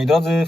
Moi drodzy,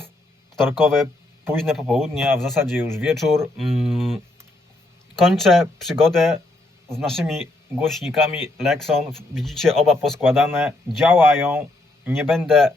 wtorkowe późne popołudnie, a w zasadzie już wieczór. Mm, kończę przygodę z naszymi głośnikami Lexon. Widzicie, oba poskładane, działają. Nie będę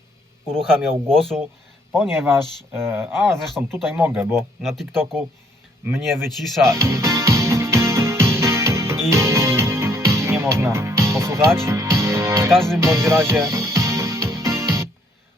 uruchamiał głosu, ponieważ, e, a zresztą tutaj mogę, bo na TikToku mnie wycisza i, i nie można posłuchać. W każdym bądź razie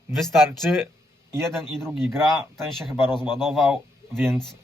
wystarczy. Jeden i drugi gra. Ten się chyba rozładował, więc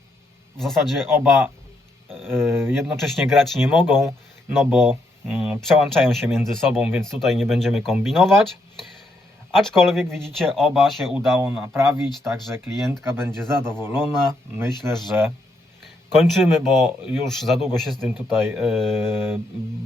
w zasadzie oba y, jednocześnie grać nie mogą, no bo mm, przełączają się między sobą, więc tutaj nie będziemy kombinować. Aczkolwiek widzicie, oba się udało naprawić, także klientka będzie zadowolona. Myślę, że kończymy, bo już za długo się z tym tutaj yy,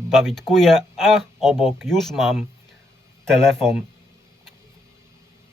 bawitkuję, a obok już mam telefon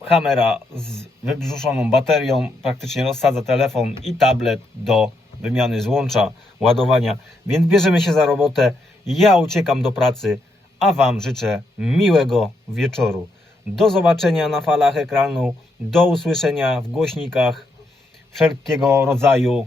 Hamera z wybrzuszoną baterią, praktycznie rozsadza telefon i tablet do wymiany złącza, ładowania, więc bierzemy się za robotę. Ja uciekam do pracy, a Wam życzę miłego wieczoru. Do zobaczenia na falach ekranu, do usłyszenia w głośnikach wszelkiego rodzaju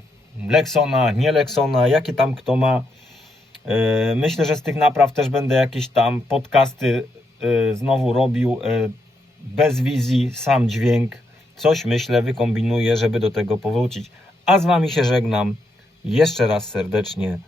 Lexona, nie Lexona, jakie tam kto ma. Yy, Myślę, że z tych napraw też będę jakieś tam podcasty yy, znowu robił yy, bez wizji, sam dźwięk. Coś myślę, wykombinuję, żeby do tego powrócić. A z Wami się żegnam jeszcze raz serdecznie.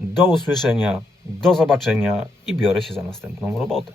Do usłyszenia, do zobaczenia i biorę się za następną robotę.